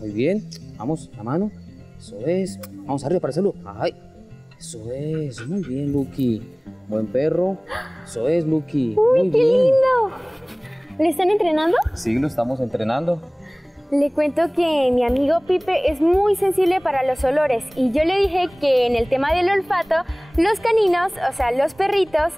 Muy bien. Vamos, la mano. Eso es. Vamos arriba para hacerlo. Ay. Eso es. Muy bien, Lucky. Buen perro. Eso es, Lucky. ¡Uy, Muy qué bien. lindo! ¿Le están entrenando? Sí, lo estamos entrenando. Le cuento que mi amigo Pipe es muy sensible para los olores y yo le dije que en el tema del olfato, los caninos, o sea, los perritos,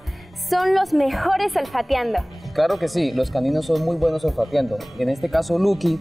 son los mejores olfateando. Claro que sí, los caninos son muy buenos olfateando. En este caso, Lucky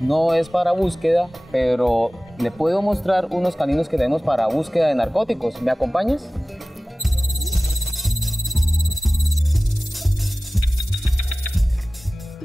no es para búsqueda, pero le puedo mostrar unos caninos que tenemos para búsqueda de narcóticos. ¿Me acompañas?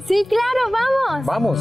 Sí, claro, vamos. Vamos.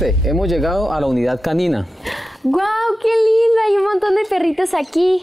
Hemos llegado a la unidad canina. ¡Guau, qué lindo! Hay un montón de perritos aquí.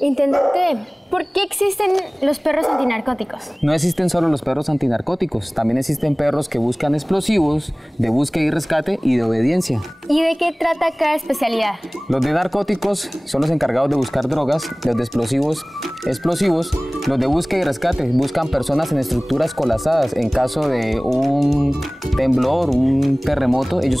Intendente, ¿por qué existen los perros antinarcóticos? No existen solo los perros antinarcóticos, también existen perros que buscan explosivos, de búsqueda y rescate y de obediencia. ¿Y de qué trata cada especialidad? Los de narcóticos son los encargados de buscar drogas, los de explosivos, explosivos, los de búsqueda y rescate buscan personas en estructuras colapsadas. En caso de un temblor, un terremoto, ellos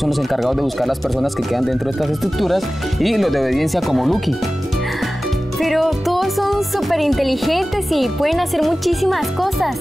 son los encargados de buscar las personas que quedan dentro de estas estructuras y los de obediencia como Lucky. Pero todos son súper inteligentes y pueden hacer muchísimas cosas.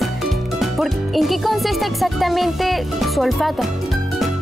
¿Por- ¿En qué consiste exactamente su olfato?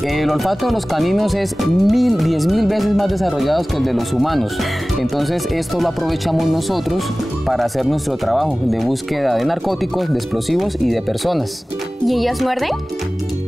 El olfato de los caninos es mil, diez mil veces más desarrollado que el de los humanos. Entonces esto lo aprovechamos nosotros para hacer nuestro trabajo de búsqueda de narcóticos, de explosivos y de personas. ¿Y ellos muerden?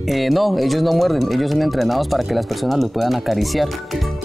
Eh, no, ellos no muerden, ellos son entrenados para que las personas los puedan acariciar.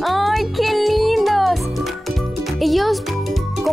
¡Ay, qué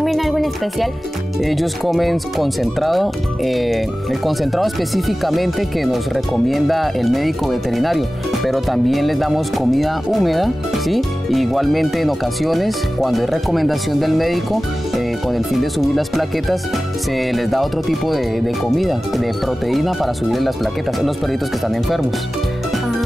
comen algo en especial? Ellos comen concentrado, eh, el concentrado específicamente que nos recomienda el médico veterinario, pero también les damos comida húmeda, ¿sí? Igualmente en ocasiones, cuando es recomendación del médico, eh, con el fin de subir las plaquetas, se les da otro tipo de, de comida, de proteína para subir las plaquetas, los perritos que están enfermos.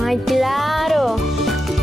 ¡Ay, claro!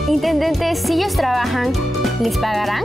Intendente, si ellos trabajan, ¿les pagarán?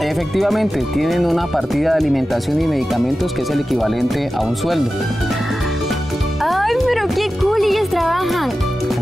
Efectivamente, tienen una partida de alimentación y medicamentos que es el equivalente a un sueldo. ¡Ay, pero qué cool! Ellos trabajan.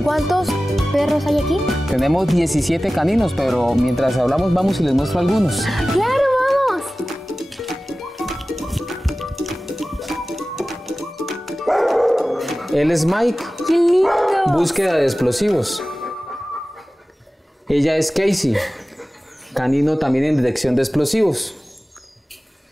¿Cuántos perros hay aquí? Tenemos 17 caninos, pero mientras hablamos vamos y les muestro algunos. ¡Claro, vamos! Él es Mike, ¡Qué lindo! búsqueda de explosivos. Ella es Casey, canino también en detección de explosivos.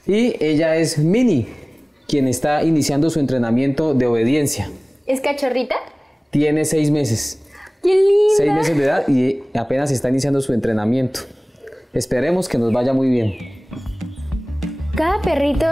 Y ella es Minnie, quien está iniciando su entrenamiento de obediencia. ¿Es cachorrita? Tiene seis meses, ¡Qué linda! seis meses de edad y apenas está iniciando su entrenamiento. Esperemos que nos vaya muy bien. ¿Cada perrito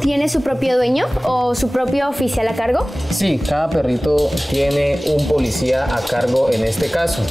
tiene su propio dueño o su propio oficial a cargo? Sí, cada perrito tiene un policía a cargo en este caso.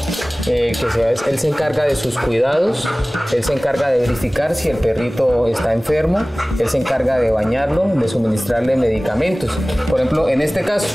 eh, que se- él se encarga de sus cuidados, él se encarga de verificar si el perrito está enfermo, él se encarga de bañarlo, de suministrarle medicamentos. Por ejemplo, en este caso,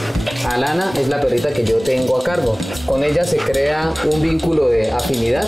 Alana es la perrita que yo tengo a cargo. Con ella se crea un vínculo de afinidad,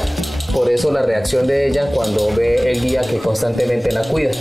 por eso la reacción de ella cuando ve el guía que constantemente la cuida.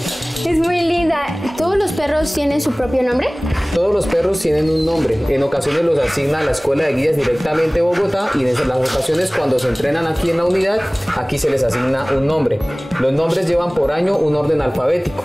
Es muy linda. ¿Todos los perros tienen su propio nombre? Todos los perros tienen un nombre. En ocasiones los asigna a la escuela de guías directamente a Bogotá y en las ocasiones cuando se entrenan aquí en la unidad, aquí se les asigna un nombre. Los nombres llevan por año un orden alfabético.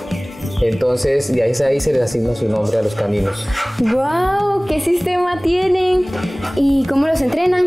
Entonces, de ahí, ahí se les asigna su nombre a los caninos. ¡Wow! ¿Qué sistema tienen? ¿Y cómo los entrenan?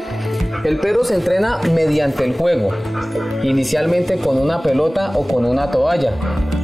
El perro se entrena mediante el juego, inicialmente con una pelota o con una toalla.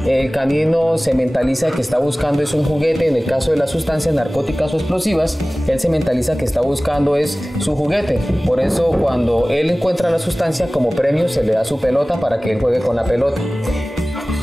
El canino se mentaliza que está buscando es un juguete, en el caso de las sustancias narcóticas o explosivas, él se mentaliza que está buscando es su juguete. Por eso cuando él encuentra la sustancia como premio se le da su pelota para que él juegue con la pelota.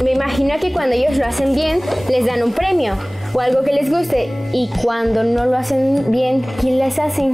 Me imagino que cuando ellos lo hacen bien, les dan un premio. o algo que les guste. Y cuando no lo hacen bien, ¿quién les hacen?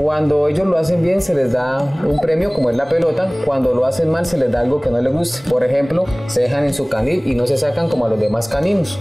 Cuando ellos lo hacen bien se les da un premio como es la pelota, cuando lo hacen mal se les da algo que no les guste. Por ejemplo, se dejan en su canil y no se sacan como a los demás caninos.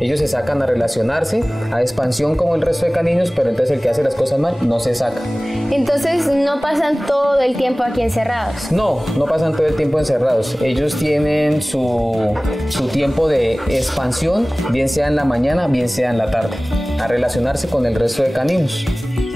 Ellos se sacan a relacionarse, a expansión como el resto de caninos, pero entonces el que hace las cosas mal no se saca. Entonces no pasan todo el tiempo aquí encerrados. No, no pasan todo el tiempo encerrados. Ellos tienen su, su tiempo de expansión, bien sea en la mañana, bien sea en la tarde, a relacionarse con el resto de caninos.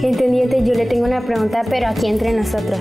Entendiente, yo le tengo una pregunta, pero aquí entre nosotros.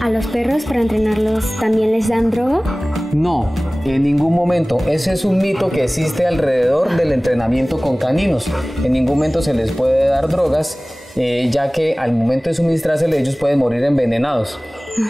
¿A los perros para entrenarlos también les dan droga? No, en ningún momento. Ese es un mito que existe alrededor del entrenamiento con caninos. En ningún momento se les puede dar drogas, eh, ya que al momento de suministrárselo ellos pueden morir envenenados.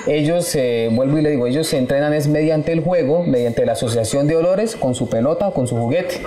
Ellos, eh, vuelvo y le digo, ellos se entrenan es mediante el juego, mediante la asociación de olores con su pelota o con su juguete.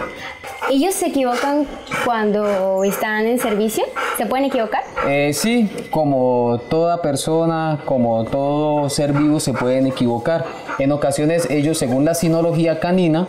¿Ellos se equivocan cuando están en servicio? ¿Se pueden equivocar? Eh, sí, como toda persona, como todo ser vivo se pueden equivocar. En ocasiones ellos, según la sinología canina,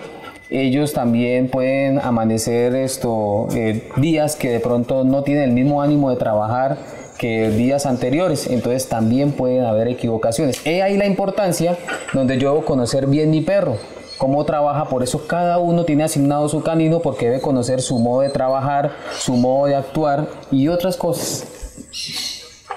ellos también pueden amanecer esto eh, días que de pronto no tienen el mismo ánimo de trabajar que días anteriores, entonces también pueden haber equivocaciones. He ahí la importancia donde yo debo conocer bien mi perro, cómo trabaja, por eso cada uno tiene asignado su canino porque debe conocer su modo de trabajar, su modo de actuar y otras cosas.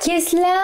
¿Qué es la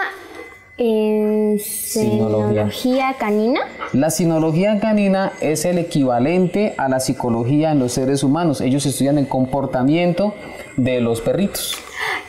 eh, sinología canina? La sinología canina es el equivalente a la psicología en los seres humanos. Ellos estudian el comportamiento de los perritos.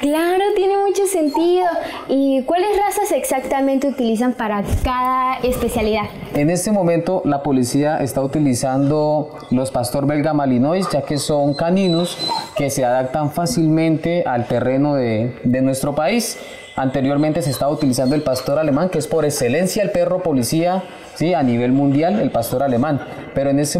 Claro, tiene mucho sentido. ¿Y cuáles razas exactamente utilizan para cada especialidad? En este momento la policía está utilizando los pastor belga malinois, ya que son caninos que se adaptan fácilmente al terreno de, de nuestro país. Anteriormente se estaba utilizando el pastor alemán, que es por excelencia el perro policía ¿sí? a nivel mundial, el pastor alemán. Pero en ese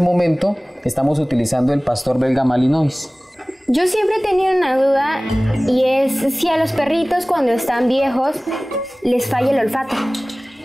momento estamos utilizando el pastor belga malinois. Yo siempre he tenido una duda y es si a los perritos cuando están viejos les falla el olfato.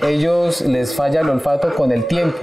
Ellos les falla el olfato con el tiempo.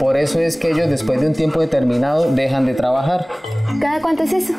Por eso es que ellos después de un tiempo determinado dejan de trabajar. ¿Cada cuánto es eso?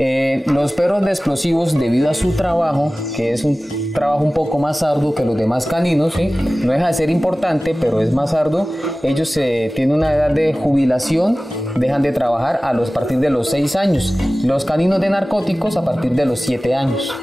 Eh, los perros de explosivos, debido a su trabajo, que es un trabajo un poco más arduo que los demás caninos, ¿sí? no deja de ser importante, pero es más arduo, ellos eh, tienen una edad de jubilación, dejan de trabajar a, los, partir de los 6 años. Los caninos de narcóticos a partir de los 7 años.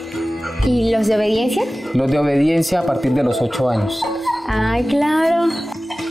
¿Y los de obediencia? Los de obediencia a partir de los 8 años. Ay, claro.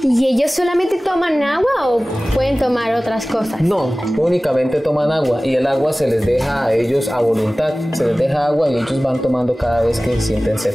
¿Y ellos solamente toman agua o pueden tomar otras cosas? No, únicamente toman agua y el agua se les deja a ellos a voluntad. Se les deja agua y ellos van tomando cada vez que sienten sed.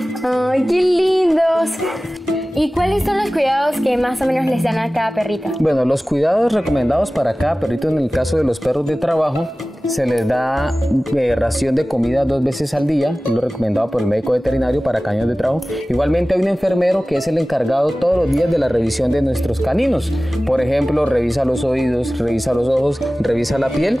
¡Ay, qué lindos! ¿Y cuáles son los cuidados que más o menos les dan a cada perrito? Bueno, los cuidados recomendados para cada perrito en el caso de los perros de trabajo se les da eh, ración de comida dos veces al día, lo recomendado por el médico veterinario para caños de trabajo. Igualmente hay un enfermero que es el encargado todos los días de la revisión de nuestros caninos. Por ejemplo, revisa los oídos, revisa los ojos, revisa la piel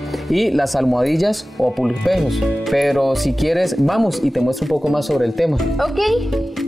y las almohadillas o pulpejos. Pero si quieres, vamos y te muestro un poco más sobre el tema. Ok.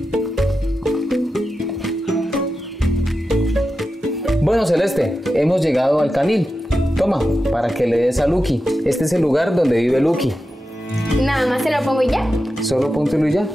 Bueno, Celeste, hemos llegado al canil. Toma, para que le des a Lucky. Este es el lugar donde vive Lucky. Nada más se lo pongo y ya. Solo póntelo y ya.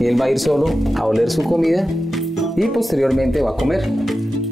Y él va a ir solo a oler su comida y posteriormente va a comer.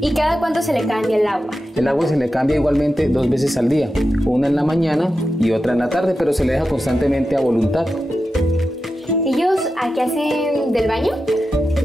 ¿Y cada cuánto se le cambia el agua? El agua se le cambia igualmente dos veces al día, una en la mañana y otra en la tarde, pero se le deja constantemente a voluntad. ¿Ellos a qué hacen del baño?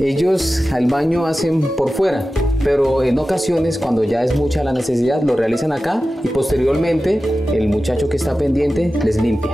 Ellos al baño hacen por fuera, pero en ocasiones cuando ya es mucha la necesidad lo realizan acá y posteriormente el muchacho que está pendiente les limpia.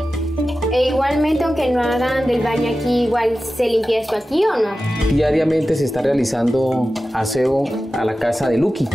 E igualmente aunque no hagan del baño aquí, igual se limpia esto aquí o no? Diariamente se está realizando aseo a la casa de Lucky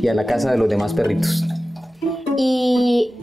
y a la casa de los demás perritos. Y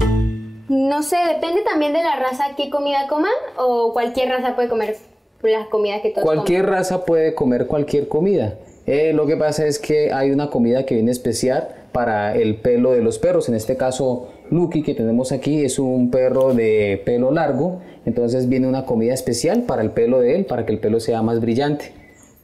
no sé, depende también de la raza qué comida coman o cualquier raza puede comer las comidas que todos Cualquier comen? raza puede comer cualquier comida. Eh, lo que pasa es que hay una comida que viene especial para el pelo de los perros. En este caso, Lucky que tenemos aquí es un perro de pelo largo. Entonces viene una comida especial para el pelo de él, para que el pelo sea más brillante.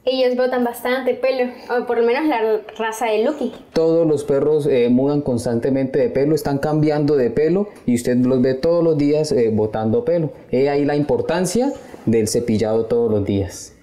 Ellos botan bastante pelo, o por lo menos la raza de Lucky. Todos los perros eh, mudan constantemente de pelo, están cambiando de pelo y usted los ve todos los días eh, botando pelo. He ahí la importancia del cepillado todos los días.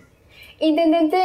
Intendente,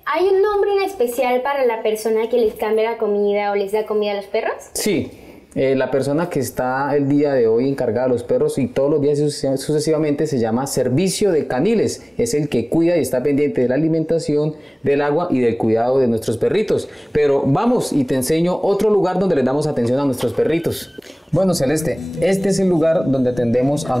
¿hay un nombre en especial para la persona que les cambia la comida o les da comida a los perros? Sí, eh, la persona que está el día de hoy encargada de los perros y todos los días sucesivamente se llama servicio de caniles. Es el que cuida y está pendiente de la alimentación, del agua y del cuidado de nuestros perritos. Pero vamos y te enseño otro lugar donde le damos atención a nuestros perritos. Bueno, Celeste, este es el lugar donde atendemos a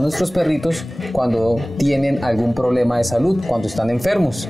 nuestros perritos cuando tienen algún problema de salud, cuando están enfermos.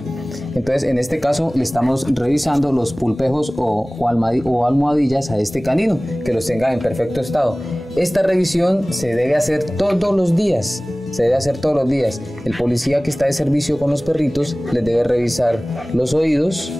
Entonces, en este caso, le estamos revisando los pulpejos o, o, almohadillas a este canino, que los tenga en perfecto estado. Esta revisión se debe hacer todos los días. Se debe hacer todos los días. El policía que está de servicio con los perritos les debe revisar los oídos,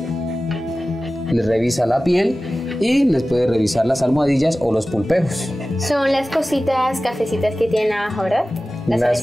les revisa la piel y les puede revisar las almohadillas o los pulpejos. Son las cositas cafecitas que tienen abajo, ¿verdad? Las, las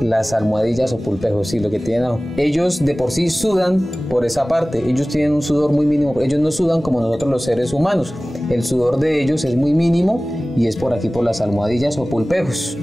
Las almohadillas o pulpejos, sí, lo que tienen abajo. Ellos de por sí sudan por esa parte. Ellos tienen un sudor muy mínimo. Ellos no sudan como nosotros los seres humanos. El sudor de ellos es muy mínimo y es por aquí por las almohadillas o pulpejos.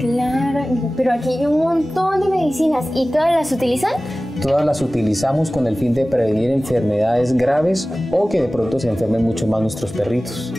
Claro, pero aquí hay un montón de medicinas y todas las utilizan. Todas las utilizamos con el fin de prevenir enfermedades graves o que de pronto se enfermen mucho más nuestros perritos.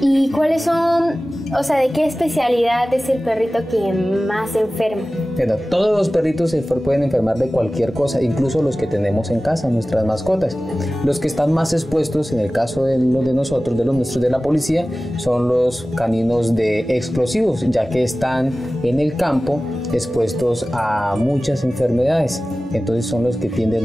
¿Y cuáles son, o sea, de qué especialidad es el perrito que más enferma? Bueno, todos los perritos se pueden enfermar de cualquier cosa, incluso los que tenemos en casa, nuestras mascotas. Los que están más expuestos, en el caso de los de nosotros, de los nuestros de la policía, son los caninos de explosivos, ya que están en el campo expuestos a muchas enfermedades. Entonces son los que tienden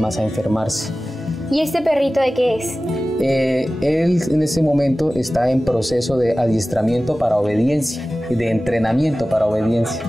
más a enfermarse. ¿Y este perrito de qué es? Eh, él en ese momento está en proceso de adiestramiento para obediencia, de entrenamiento para obediencia.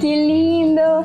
¡Qué lindo!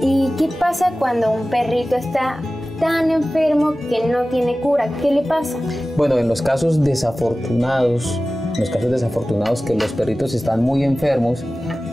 ¿Y qué pasa cuando un perrito está tan enfermo que no tiene cura? ¿Qué le pasa? Bueno, en los casos desafortunados, en los casos desafortunados que los perritos están muy enfermos,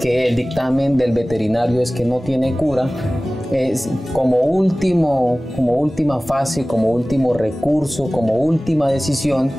que el dictamen del veterinario es que no tiene cura, como último, como última fase, como último recurso, como última decisión,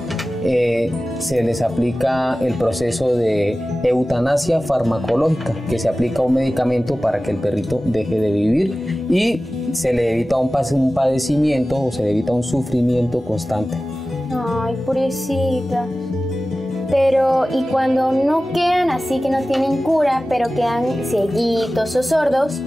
eh, se les aplica el proceso de eutanasia farmacológica, que se aplica un medicamento para que el perrito deje de vivir y se le evita un, un padecimiento o se le evita un sufrimiento constante. Ay, pobrecita. Pero, ¿y cuando no quedan así que no tienen cura, pero quedan cieguitos o sordos?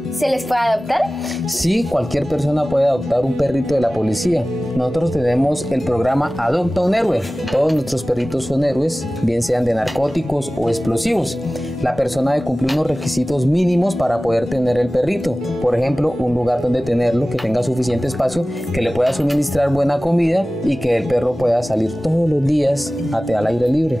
¿Se les puede adoptar? Sí, cualquier persona puede adoptar un perrito de la policía. Nosotros tenemos el programa Adopta un héroe. Todos nuestros perritos son héroes, bien sean de narcóticos o explosivos. La persona debe cumplir unos requisitos mínimos para poder tener el perrito. Por ejemplo, un lugar donde tenerlo, que tenga suficiente espacio, que le pueda suministrar buena comida y que el perro pueda salir todos los días al aire libre,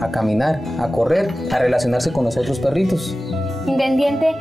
a caminar, a correr, a relacionarse con los otros perritos. Independiente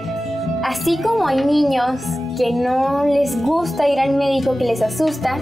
Así como hay niños que no les gusta ir al médico, que les asusta,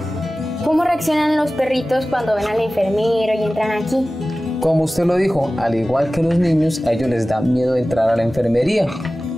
¿cómo reaccionan los perritos cuando ven al enfermero y entran aquí? Como usted lo dijo, al igual que los niños, a ellos les da miedo entrar a la enfermería,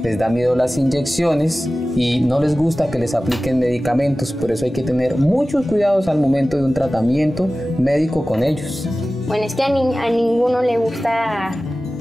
les da miedo las inyecciones y no les gusta que les apliquen medicamentos, por eso hay que tener muchos cuidados al momento de un tratamiento médico con ellos. Bueno, es que a, a ninguno le gusta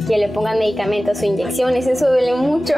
que le pongan medicamentos o inyecciones, eso duele mucho.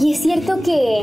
¿Y es cierto que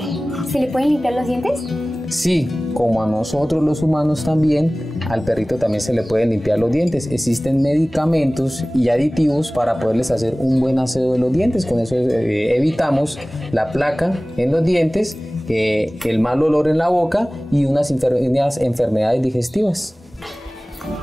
se le pueden limpiar los dientes? Sí, como a nosotros los humanos también, al perrito también se le pueden limpiar los dientes. Existen medicamentos y aditivos para poderles hacer un buen aseo de los dientes. Con eso eh, evitamos la placa en los dientes, eh, el mal olor en la boca y unas, unas enfermedades digestivas.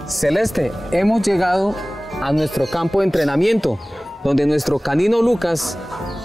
Celeste, hemos llegado a nuestro campo de entrenamiento, donde nuestro canino Lucas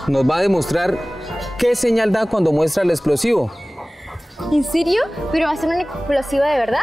nos va a demostrar ¿Qué señal da cuando muestra el explosivo? ¿En serio? ¿Pero va a ser un explosivo de verdad?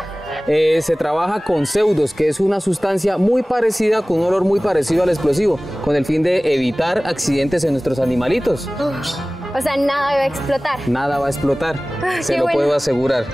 Eh, se trabaja con pseudos, que es una sustancia muy parecida, con un olor muy parecido al explosivo, con el fin de evitar accidentes en nuestros animalitos. o sea, nada va a explotar. Nada va a explotar, se lo puedo asegurar.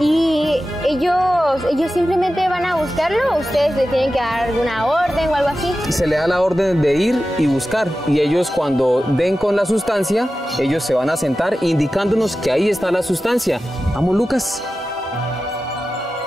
Y ellos, ellos simplemente buscarlo ustedes le tienen que dar alguna orden o algo así? Se le da la orden de ir y buscar y ellos cuando den con la sustancia, ellos se van a sentar indicándonos que ahí está la sustancia. Vamos, Lucas.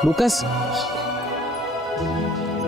Lucas.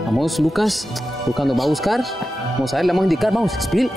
Vamos, Lucas. Lucas nos va a buscar. Vamos a ver, le vamos a indicar. Vamos, Spill.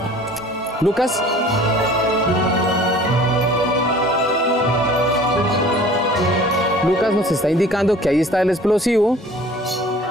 Lucas. Lucas nos está indicando que ahí está el explosivo.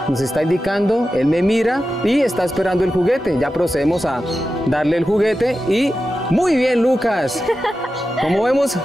Nos está indicando, él me mira y está esperando el juguete. Ya procedemos a darle el juguete y muy bien, Lucas. Como vemos,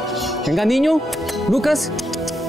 venga niño, Lucas,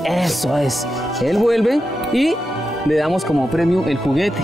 eso es. Él vuelve y le damos como premio el juguete.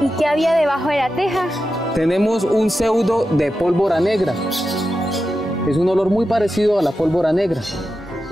¿Y qué había debajo de la teja? Tenemos un pseudo de pólvora negra. Es un olor muy parecido a la pólvora negra.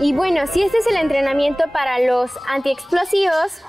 Y bueno, si este es el entrenamiento para los antiexplosivos,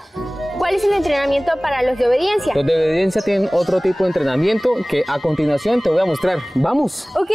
¿cuál es el entrenamiento para los de obediencia? Los de obediencia tienen otro tipo de entrenamiento que a continuación te voy a mostrar. ¡Vamos! Ok.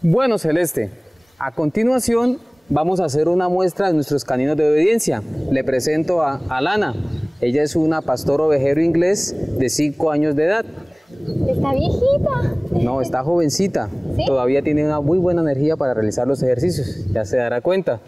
Bueno, Celeste, a continuación vamos a hacer una muestra de nuestros caninos de obediencia. Le presento a Alana. Ella es una pastor ovejero inglés de 5 años de edad. Está viejita. No, está jovencita. ¿Sí? Todavía tiene una muy buena energía para realizar los ejercicios. Ya se dará cuenta.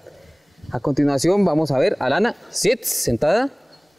A continuación vamos a ver, Alana, sit, sentada.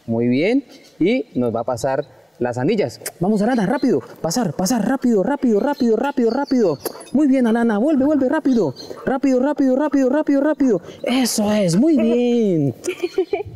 Muy bien. Y nos va a pasar las anillas. Vamos, Alana, rápido. Pasar, pasar, rápido, rápido, rápido, rápido, rápido. Muy bien, Alana, vuelve, vuelve, rápido. Rápido, rápido, rápido, rápido, rápido. Eso es, muy bien.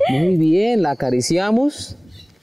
Muy bien, la acariciamos.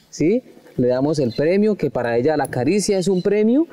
¿Sí? Le damos el premio, que para ella la caricia es un premio.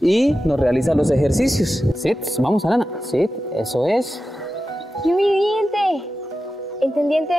Y nos realiza los ejercicios. Sit, vamos, Alana. Sit, eso es. ¡Qué obediente! Entendiente,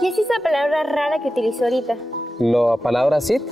¿qué es esa palabra rara que utilizó ahorita? La palabra sit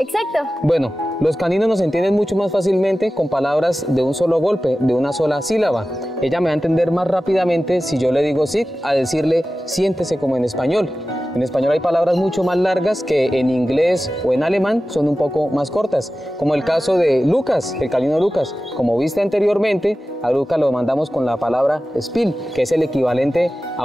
Exacto. Bueno, los caninos nos entienden mucho más fácilmente con palabras de un solo golpe, de una sola sílaba. Ella me va a entender más rápidamente si yo le digo sit a decirle siéntese como en español. En español hay palabras mucho más largas que en inglés o en alemán son un poco más cortas, como el caso de Lucas, el canino Lucas. Como viste anteriormente, a Lucas lo mandamos con la palabra spill, que es el equivalente a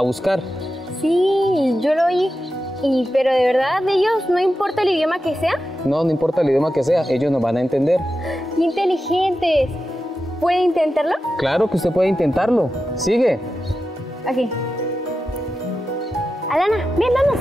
buscar. Sí, yo lo oí. Y, pero de verdad, de ellos, no importa el idioma que sea. No, no importa el idioma que sea, ellos nos van a entender. ¡Qué inteligentes! ¿Puede intentarlo? Claro que usted puede intentarlo. Sigue. Aquí. Alana, ven, vamos.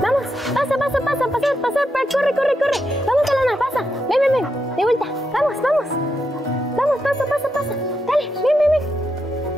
Vamos. Pasa, pasa, pasa, pasa, pasa. pa- Corre, corre, corre. Vamos, Alana, pasa. Ven, ven, ven. De vuelta. Vamos, vamos. Vamos, pasa, pasa, pasa. Dale, ven, ven,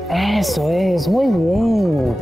ven. Eso es, muy bien,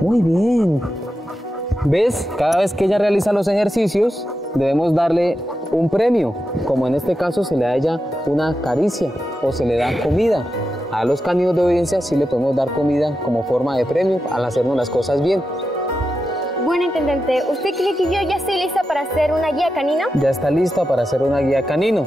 muy bien. ¿Ves? Cada vez que ella realiza los ejercicios, debemos darle un premio, como en este caso se le da a ella una caricia o se le da comida. A los caninos de obediencia sí le podemos dar comida como forma de premio al hacernos las cosas bien. Bueno, intendente, ¿usted cree que yo ya estoy lista para hacer una guía canino? Ya está lista para hacer una guía canino.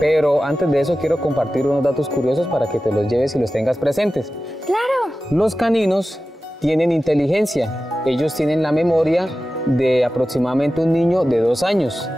Pero antes de eso quiero compartir unos datos curiosos para que te los lleves y los tengas presentes. Claro. Los caninos tienen inteligencia. Ellos tienen la memoria de aproximadamente un niño de dos años.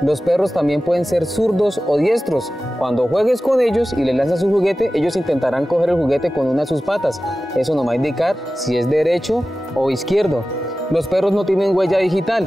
Los perros también pueden ser zurdos o diestros. Cuando juegues con ellos y les lanzas un juguete, ellos intentarán coger el juguete con una de sus patas. Eso nos va a indicar si es derecho o izquierdo. Los perros no tienen huella digital,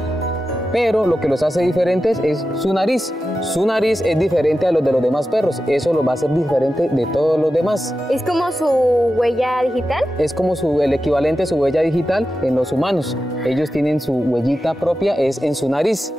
pero lo que los hace diferentes es su nariz. Su nariz es diferente a los de los demás perros. Eso los va a hacer diferente de todos los demás. ¿Es como su huella digital? Es como su, el equivalente a su huella digital en los humanos. Ellos tienen su huellita propia, es en su nariz.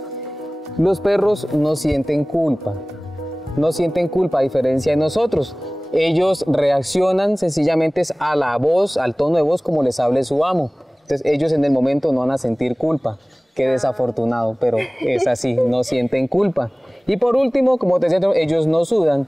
Los perros no sienten culpa. No sienten culpa a diferencia de nosotros. Ellos reaccionan sencillamente a la voz, al tono de voz como les hable su amo. Entonces ellos en el momento no van a sentir culpa. Qué desafortunado, pero es así, no sienten culpa. Y por último, como te decía, ellos no sudan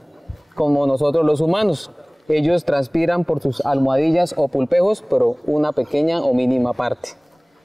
como nosotros los humanos. Ellos transpiran por sus almohadillas o pulpejos, pero una pequeña o mínima parte,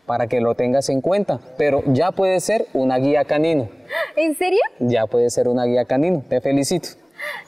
para que lo tengas en cuenta. Pero ya puede ser una guía canino. ¿En serio? Ya puede ser una guía canino. Te felicito.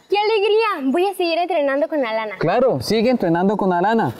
¡Qué alegría! Voy a seguir entrenando con Alana. Claro, sigue entrenando con Alana.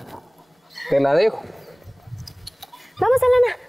Te la dejo. Vamos, Alana.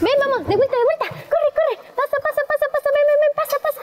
Ven, vamos, de vuelta, de vuelta. Corre, corre. Pasa, pasa, pasa, pasa. Ven, ven, ven, pasa, pasa.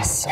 Eso.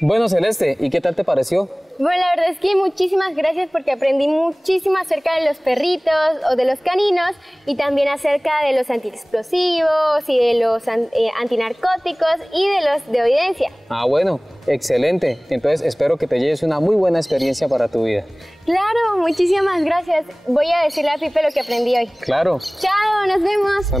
Bueno, Celeste, ¿y qué tal te pareció? Bueno, la verdad es que muchísimas gracias porque aprendí muchísimo acerca de los perritos o de los caninos y también acerca de los antiexplosivos y de los eh, antinarcóticos y de los de evidencia. Ah, bueno, excelente. Entonces espero que te lleves una muy buena experiencia para tu vida. Claro, muchísimas gracias. Voy a decirle a Pipe lo que aprendí hoy. Claro. Chao, nos vemos. Hasta Chao,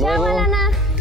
luego. Alana.